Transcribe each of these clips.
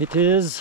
It is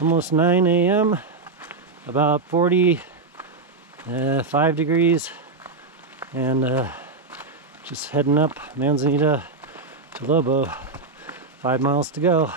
almost 9 a.m. About 45 uh, degrees, and uh, just heading up Manzanita to Lobo. Five miles to go.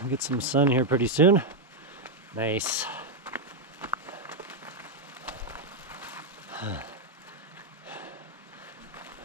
I'll get some sun here pretty soon. Nice.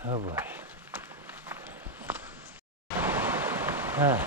Oh boy. Ah.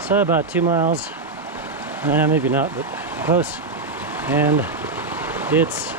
So about two miles, eh, maybe not, but close. And it's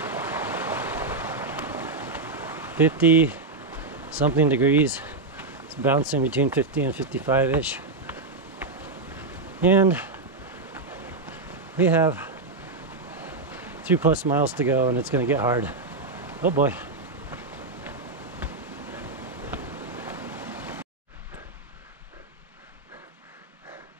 50 something degrees. It's bouncing between 50 and 55-ish. And we have three plus miles to go and it's gonna get hard. Oh boy.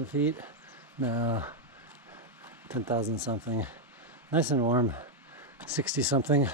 10,000 feet. No, 10,000 something. Nice and warm, 60 something.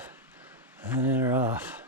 And then you're off.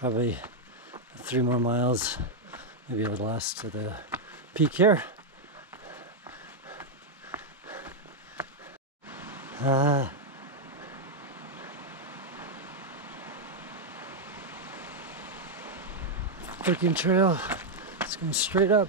Probably three more miles. Maybe it would last to the peak here. Ah. Freaking trail. It's going straight up.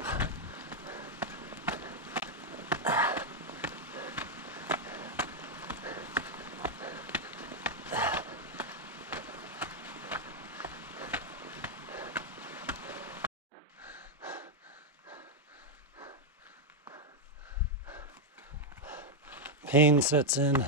Pain sets in.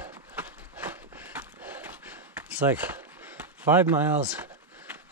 It's like five miles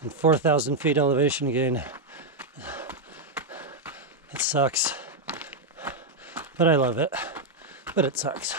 and 4,000 feet elevation gain It sucks. But I love it. But it sucks.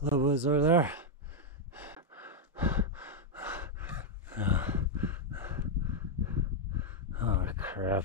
Lobos over there. Oh crap.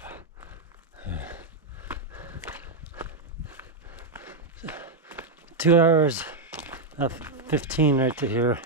Two hours of 15 right to here.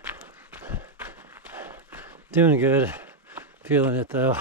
Doing good. Feeling it though.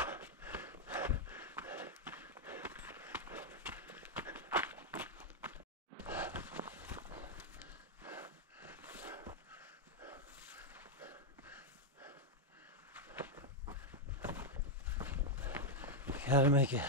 Gotta make it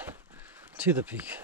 to the peak.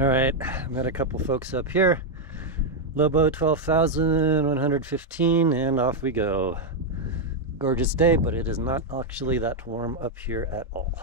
All right, I met a couple folks up here. Lobo 12,115 and off we go. Gorgeous day, but it is not actually that warm up here at all.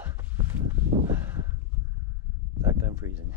In fact, I'm freezing.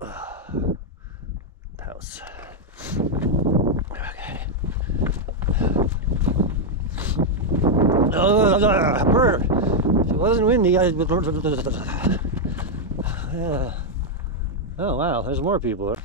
House. Okay. Bird. If it wasn't windy, I. Yeah. Oh wow, there's more people.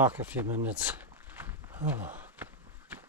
Walk a few minutes. Oh,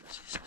Jesus.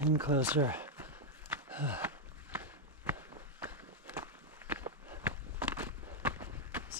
In closer. Ah.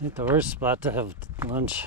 Ain't the worst spot to have lunch.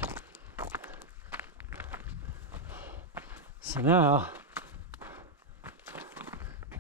So now,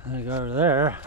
I'm gonna go over there.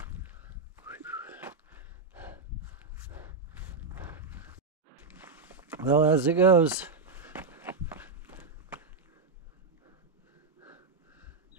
Well, as it goes.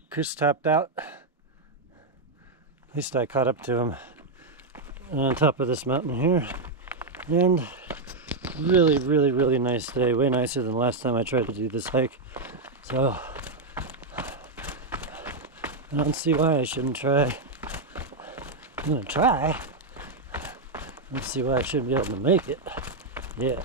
Chris tapped out. At least I caught up to him on top of this mountain here. And really, really, really nice day. Way nicer than last time I tried to do this hike. So I don't see why I shouldn't try. I'm gonna try. Let's see why I shouldn't be able to make it. Yeah.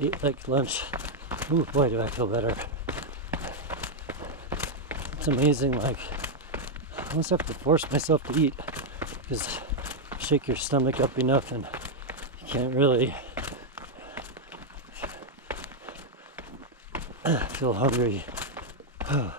Eat like lunch. Ooh, boy, do I feel better. It's amazing, like, I almost have to force myself to eat because shake your stomach up enough and you can't really feel hungry.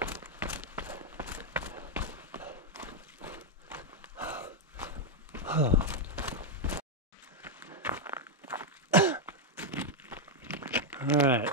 All right.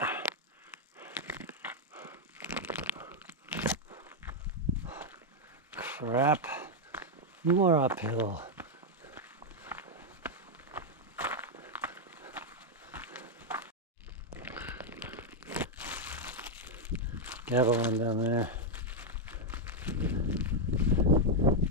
Crap. More uphill. Gavilan down there.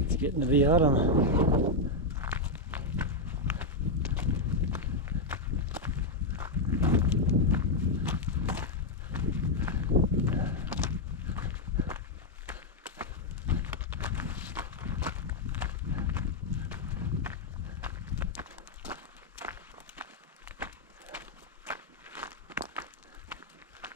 It's getting to be autumn.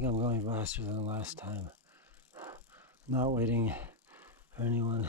Think I'm going faster than last time. Not waiting for anyone.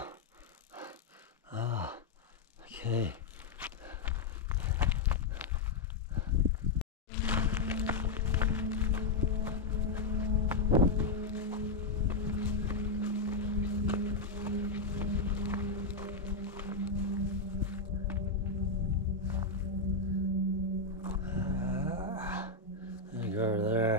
Ah, okay.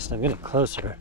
Least I'm getting closer.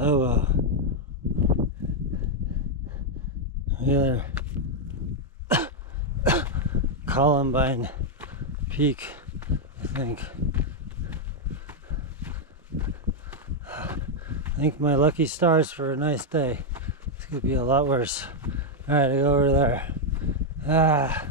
Oh, uh, yeah, Columbine Peak, I think. I think my lucky stars for a nice day. This could be a lot worse. All right, I go over there. Ah,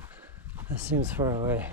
that seems far away.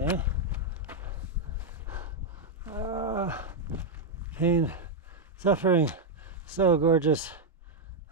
Okay. Ah, pain, suffering, so gorgeous.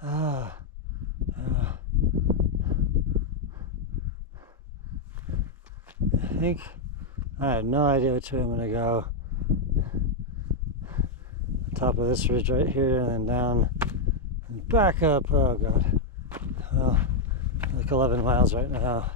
Ah, ah. I think I have no idea which way I'm gonna go. Top of this ridge right here, and then down and back up. Oh god. Well, like 11 miles right now.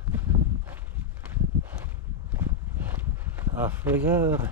Off we go.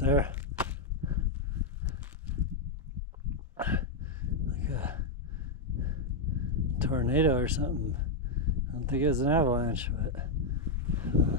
There. Like a tornado or something. I don't think it was an avalanche, but. Uh,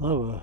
Lobo.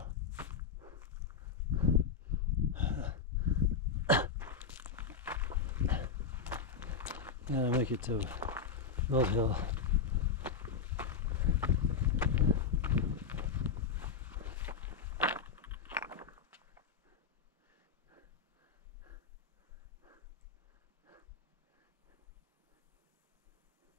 Gotta make it to Gold Hill.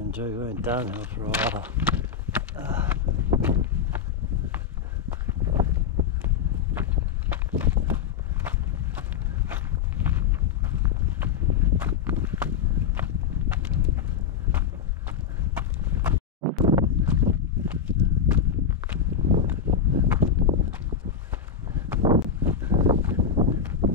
Enjoy going downhill for a while. Uh,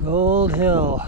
Gold Hill.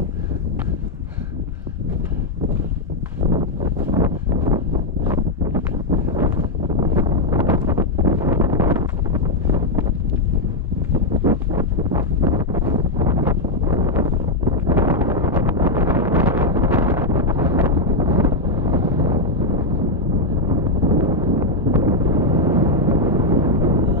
Uh,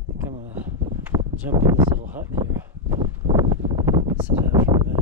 I think I'm gonna jump in this little hut here. Sit out for a minute.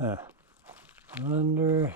Yeah. Wonder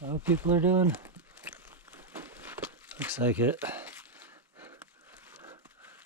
how people are doing. Looks like it.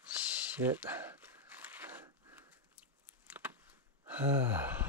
Shit.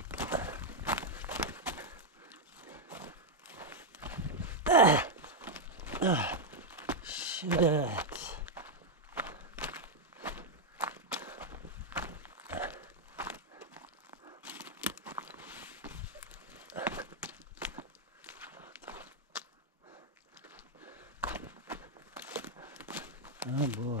Oh boy.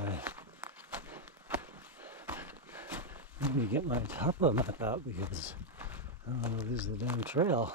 Let me get my topo map out because I don't want to lose the damn trail.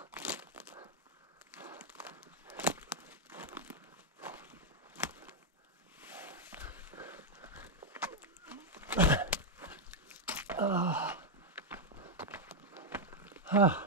Ah,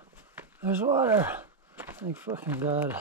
there's water. Thank fucking God.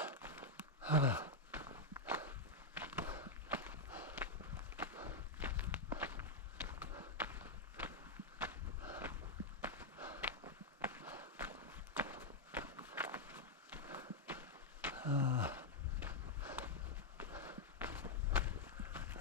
Uh,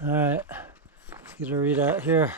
all right, let's get a readout here.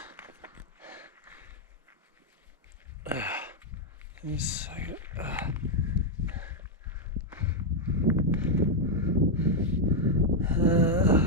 Uh, give me a second. Uh, uh,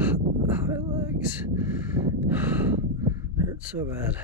my legs hurt so bad.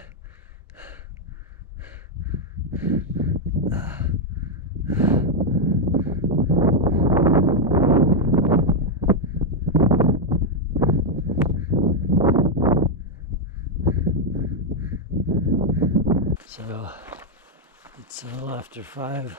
i'm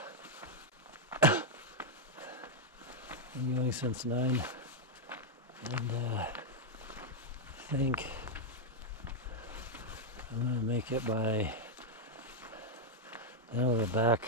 going since 9. And uh, I think I'm going to make it by now we're back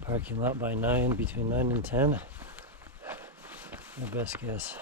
parking lot by 9, between 9 and 10. My best guess.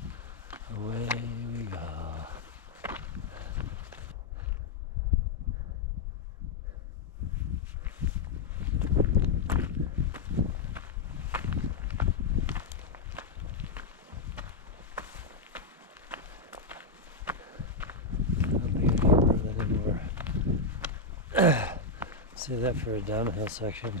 That for a downhill section.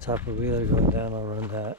Top of wheeler going down, I'll run that.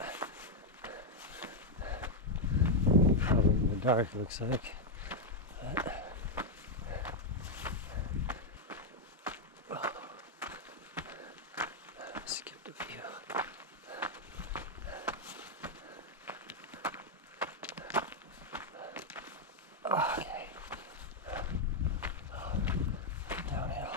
Probably in the dark looks like.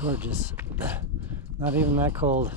Gorgeous. Not even that cold.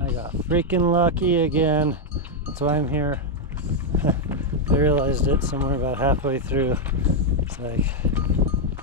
I got freaking lucky again. That's why I'm here. I realized it somewhere about halfway through. It's like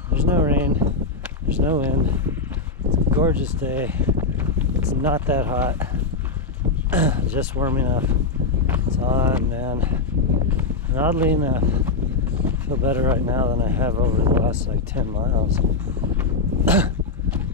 there's no rain, there's no wind. It's a gorgeous day. It's not that hot. Just warm enough. It's on, man. And oddly enough, I feel better right now than I have over the last like 10 miles.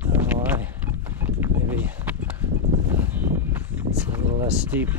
I don't know why. Maybe it's a little less steep.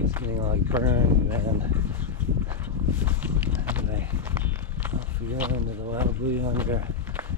It's getting like burned, man. Anyway, off we go into the wild blue yonder.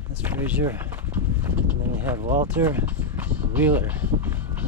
That's Fraser. And then we have Walter Wheeler.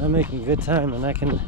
I'm making good time and I can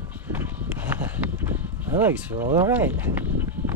my legs feel alright.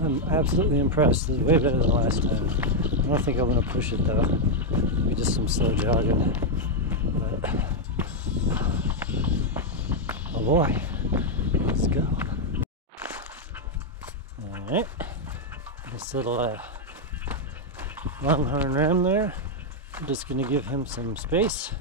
I'm absolutely impressed. Is way better than last time. I don't think I'm gonna push it though. Maybe just some slow jogging. But oh boy. Let's go. Alright. This little uh, longhorn ram there. I'm just gonna give him some space.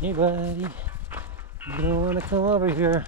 Hey buddy, you don't wanna come over here.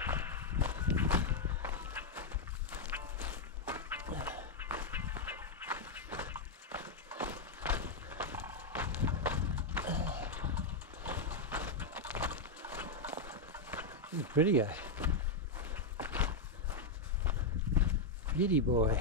Pretty guy. Giddy boy.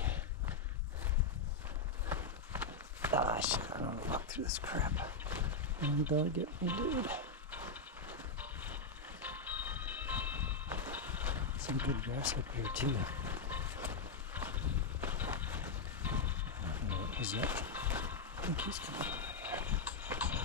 Gosh, I don't want to walk through this crap. And that'll get me, dude. Some good grass up here, too. I that? I think he's coming over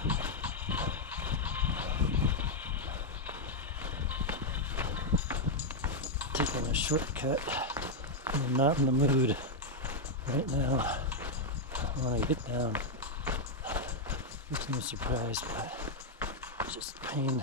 here. Taking a shortcut. I'm not in the mood right now. I want to get down. It's no surprise, but it's just pain.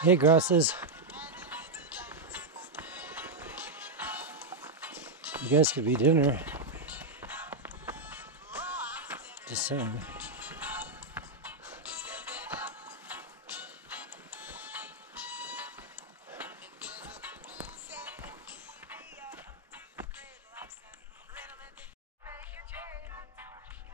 Hey, grasses. You guys could be dinner. Just saying.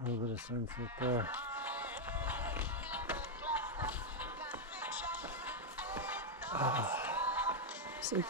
A little bit of sunset there.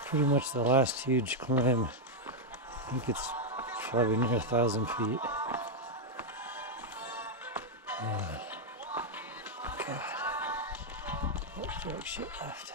Pretty much the last huge climb. I think it's probably near a thousand feet. Yeah. God. Oh, what jack shit left?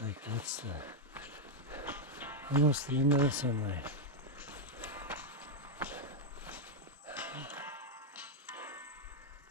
Like that's the almost the end of the sunlight.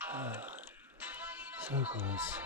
Ah, so close.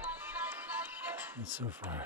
And so far.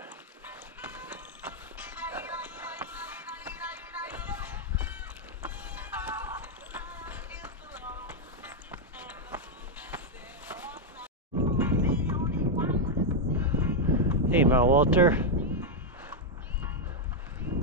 Hey, Mount Walter.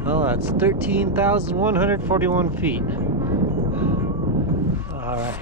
Well, that's 13,141 feet. All right.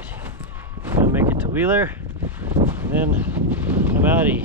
Gonna make it to Wheeler, and then I'm outie.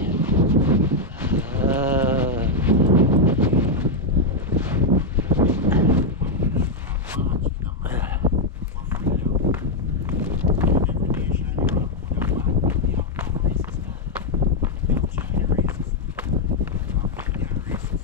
Uh,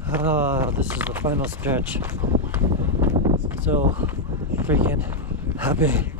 ah, this is the final stretch. So freaking happy.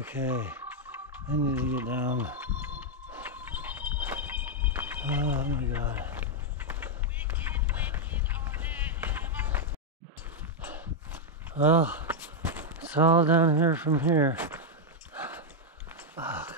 Okay, I need to get down. Oh my god. Well, it's all down here from here. Oh, God.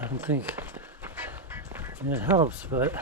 I don't think it helps, but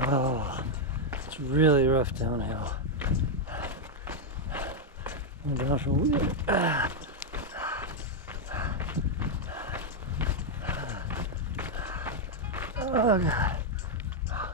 oh, it's really rough downhill. I'm down from Oh, God. Oh,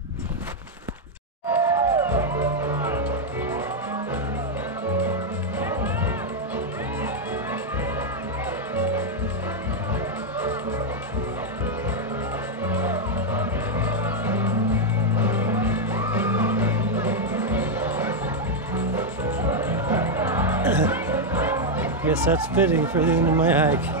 Guess that's fitting for the end of my hike.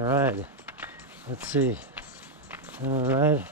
All right. Let's see. All right.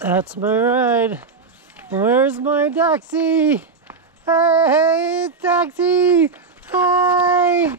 That's my ride. Where's my taxi? Hey, taxi! Hi!